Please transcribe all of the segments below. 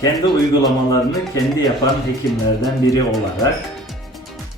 Kendi uygulamalarını kendi yapan hekimlerden biri olarak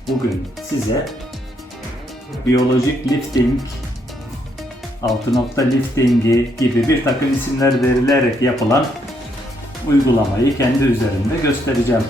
bugün size biyolojik lifting, altı nokta liftingi gibi bir takım isimler verilerek yapılan uygulamayı kendi üzerimde göstereceğim.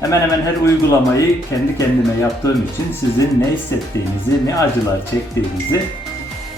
Hemen hemen her uygulamayı kendi kendime yaptığım için sizin ne hissettiğinizi, ne acılar çektiğinizi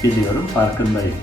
biliyorum, farkındayım.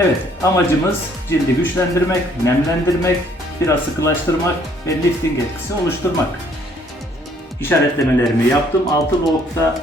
Evet, amacımız cildi güçlendirmek, nemlendirmek, biraz sıkılaştırmak ve lifting etkisi oluşturmak. İşaretlemelerimi yaptım. 6 nokta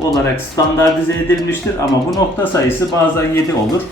olarak standartize edilmiştir ama bu nokta sayısı bazen 7 olur,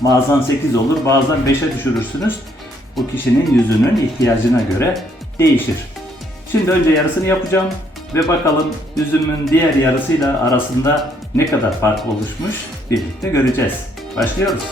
bazen 8 olur, bazen 5'e düşürürsünüz. Bu kişinin yüzünün ihtiyacına göre değişir. Şimdi önce yarısını yapacağım ve bakalım yüzümün diğer yarısıyla arasında ne kadar fark oluşmuş birlikte göreceğiz. Başlıyoruz.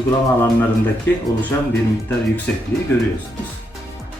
Uygulama alanlarındaki oluşan bir miktar yüksekliği görüyorsunuz.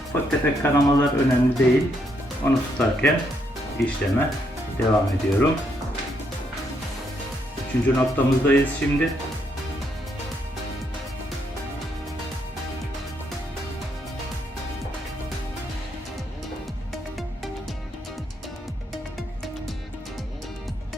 Ufak tefek kanamalar önemli değil. Onu tutarken işleme devam ediyorum. Üçüncü noktamızdayız şimdi.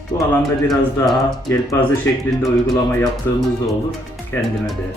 Bu alanda biraz daha yelpaze şeklinde uygulama yaptığımız da olur. Kendime de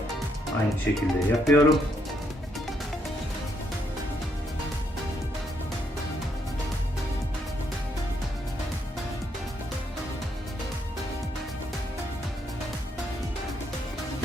aynı şekilde yapıyorum.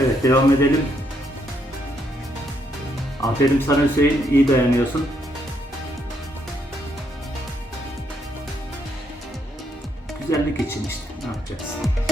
Evet devam edelim. Aferin sana Hüseyin iyi dayanıyorsun. Güzellik için işte ne yapacaksın?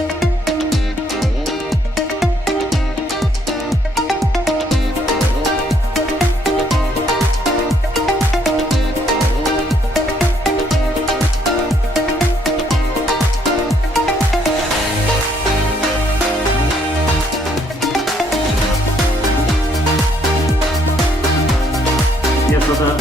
Piyasada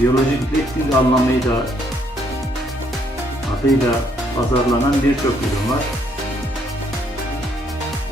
biyolojik lifting anlamıyla adıyla pazarlanan birçok ürün var.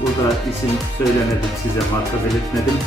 Burada isim söylemedim size, marka belirtmedim.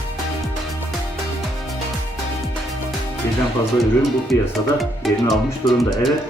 Birden fazla ürün bu piyasada yerini almış durumda. Evet,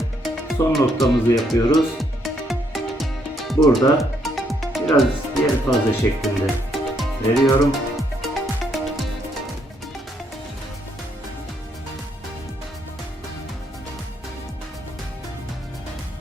son noktamızı yapıyoruz. Burada biraz yelpaze şeklinde veriyorum.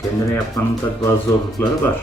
Kendine yapmanın tabi bazı zorlukları var.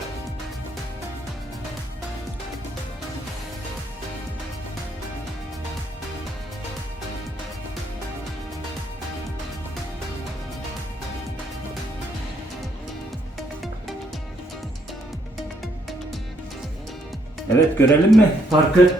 Evet görelim mi farkı?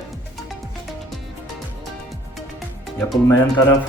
Yapılmayan taraf,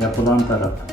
yapılan taraf.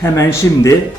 Hemen şimdi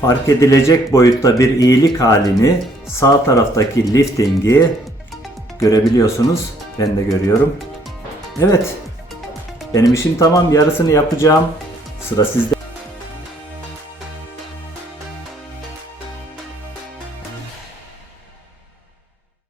fark edilecek boyutta bir iyilik halini sağ taraftaki liftingi görebiliyorsunuz. Ben de görüyorum. Evet. Benim işim tamam. Yarısını yapacağım. Sıra sizde.